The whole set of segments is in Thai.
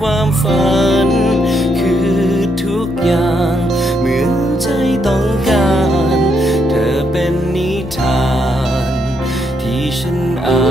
ความฝัน คือทุกอย่าง เหมือนใจต้องการ เธอเป็นนิทาน ที่ฉันอ่า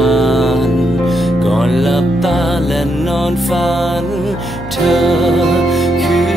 น ก่อนหลับตาและนอนฝัน เธอคือ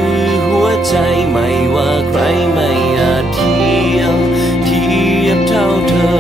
หัวใจไม่ว่าใครไม่อาจเทียมเทียบเท่าเธอ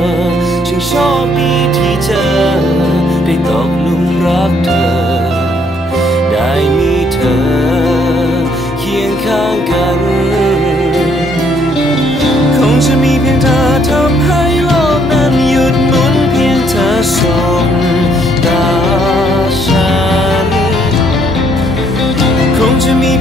ฉันโชคดีที่เจอ ได้ตกลุมรักเธอ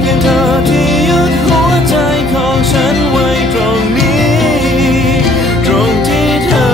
เพียงเธอที่หยุดหัวใจของฉันไว้ตรงนี้ ตรงที่เธอ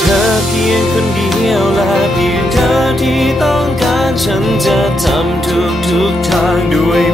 เธอเพียงคนเดียวและเพียงเธอที่ต้องการฉันจะทำทุกทุกทางด้วย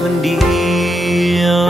คนเดียว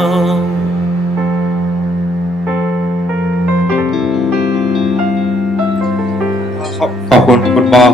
ขอบขอบคุณคุณพ่อ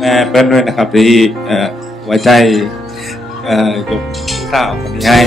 แม่เปิ้ลด้วยนะครับที่เอ่อไว้ใจเอ่อยกข้าวคนนี้ให้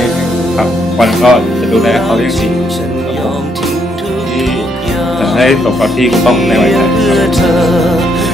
ครับวันก็จะดูแลเขาอย่างดีฉันยอมทิ้งทุกที่อย่างจะให้สมกับที่คุณต้องในไว้ใจคเพื่อรับเธอ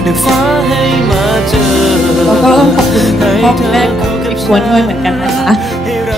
หนึ่งฟ้าให้มาเจอแล้วก็ขอบคุณคุณพ่อคุณแม่ของพี่ควรด้วยเหมือนกันนะคะ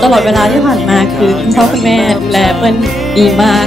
ตลอดเวลาที่ผ่านมาคือคุณพ่อคุณแม่ดูแลเปิ้ลดีมาก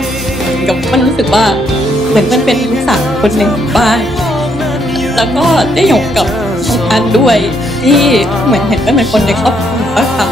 กับเปิ้ลรู้สึกว่าเหมือนเปิ้ลเป็นลูกสาวคนหนึ่งของบ้านแล้วก็ได้หยกกับพี่อันด้วยที่เหมือนเห็นเปิ้ลเป็นคนในครอบครัวค่ะ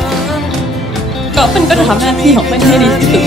ก็เปิ้ลก็จะทำหน้าที่ของเปิ้ลให้ดีที่สุด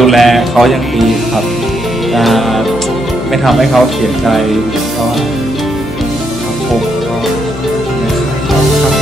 ดูแลเขาอย่างดีครับจะไม่ทำให้เขาเสียใจก็ครับผมก็ครับ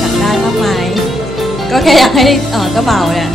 อยากได้มากมายก็แค่อยากให้เอ่อเจ้าบ่าวเนี่ย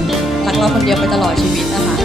รักเราคนเดียวไปตลอดชีวิตนะคะ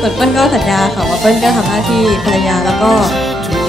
ส่วนเปิ้ลก็สัญญาค่ะว่าเปิ้ลก็ทำหน้าที่ภรรยาแล้วก็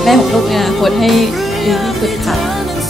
แม่ของลูกเนี่ยคนให้ดีที่สุดค่ะ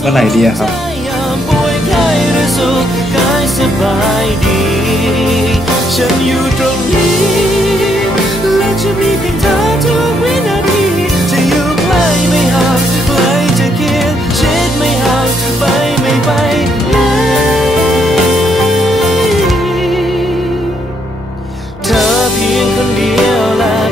เมื่อไหร่ดีอะครับยามป่วยไข้หรือสุขกายสบายดี ฉันอยู่ตรงนี้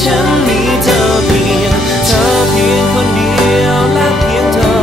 ฉันมีเธอเพียงเธอเพียงคนเดียวและเพียงเธอ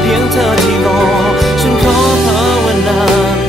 เพียงเธอที่รอฉันขอภาวนา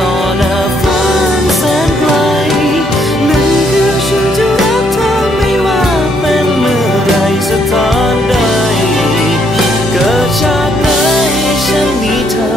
ต่อหน้าฝันแสนไกลนั่นคือฉันจะรักเธอไม่ว่าเป็นเมื่อไรสถานใด เกิดชาติไหนฉันมีเธอ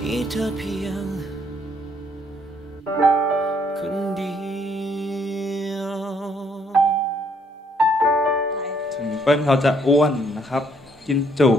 มีเธอเพียง ถึงเปิ้ลเขาจะอ้วนนะครับ กินจุ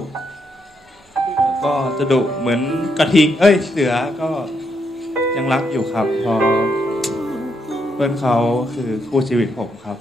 แล้วก็จะดุเหมือนกระทิง เอ้ย เสือก็ยังรักอยู่ครับเพอเปิ้ลเขาคือคู่ชีวิตผมครับ